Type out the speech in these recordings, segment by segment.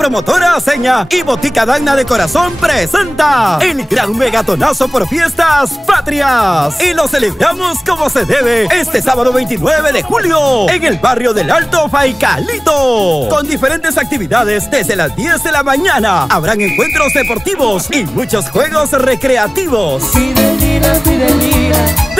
Promotora Seña y Botica Dagna de Corazón presenta el gran megatonazo por fiestas patrias. Y lo celebramos como se debe este sábado 29 de julio en el barrio del Alto Faicalito. Con diferentes actividades desde las 10 de la mañana. Habrán encuentros deportivos y muchos juegos recreativos.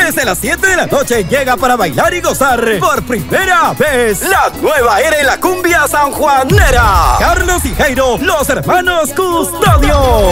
Desde las 7 de la noche llega para bailar y gozar por primera vez la nueva era en la cumbia sanjuanera. Carlos y Jairo, los hermanos Custodio.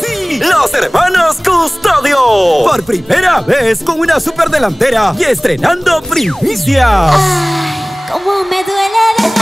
Sí, los hermanos Custodio. Por primera vez con una super delantera y estrenando primicias. Cómo me duele.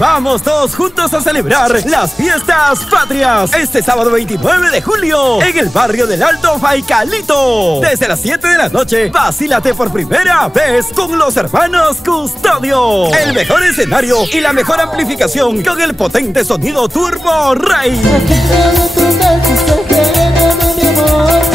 Vamos todos juntos a celebrar las fiestas patrias este sábado 29 de julio en el barrio del Alto Faicalito. Desde las 7 de la noche, vacílate por primera vez con los hermanos Custodio. El mejor escenario y la mejor amplificación con el potente sonido Turbo Rey.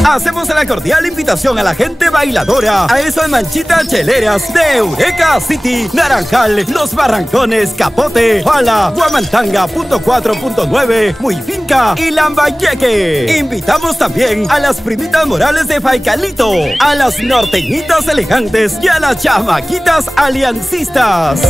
Hacemos la cordial invitación a la gente bailadora, a esas manchitas cheleras de Eureka City, Naranjal, Los Barrancones, Capote, Jala, Guamantanga, punto 4.9, Muy Finca y Lambayeque. Invitamos también a las primitas morales de Faicalito, a las norteñitas elegantes y a las chamaquitas aliancistas.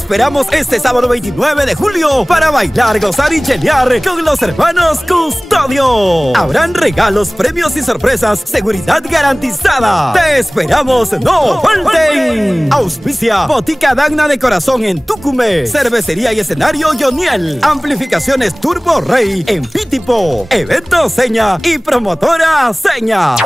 Esperamos este sábado 29 de julio para bailar, gozar y chelear con los hermanos Custodio. Habrán regalos, premios y sorpresas, seguridad garantizada. Te esperamos, no falten. Auspicia, Botica Dagna de Corazón en Tucumé, Cervecería y Escenario Yoniel, Amplificaciones Turbo Rey en Pitipo, Evento Seña y Promotora Seña.